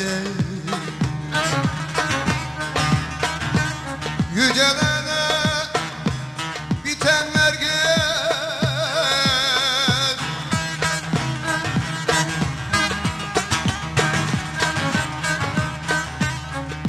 gece. Yücelere bitenler geç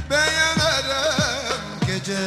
Beğenirim gece.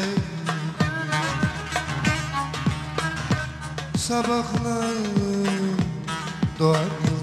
Sabahlar doğar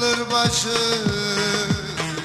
Alır başı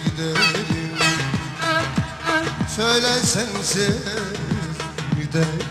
giderim. Söyle sensiz giderim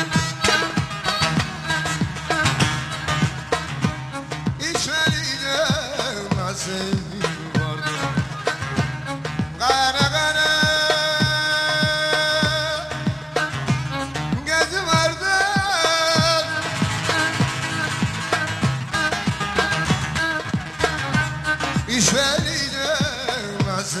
Nasıl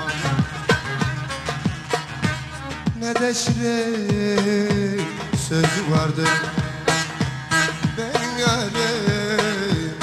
vardı Ne de şirin sözü vardı. Benim yarim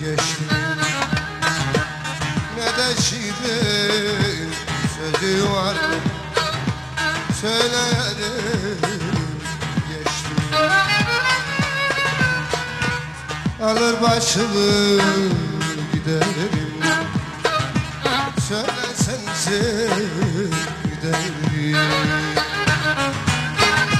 geçti Ne de şirin sözü vardı. Söyleyelim geçti Alır başımı giderim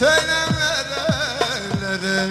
Söyle nerelere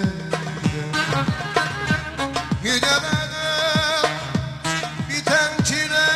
biten çile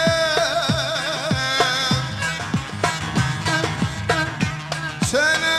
Söyle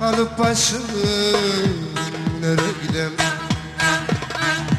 Alıp başımı nereye gidem?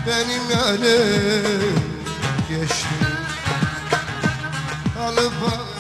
Benim yarim geçti Alıp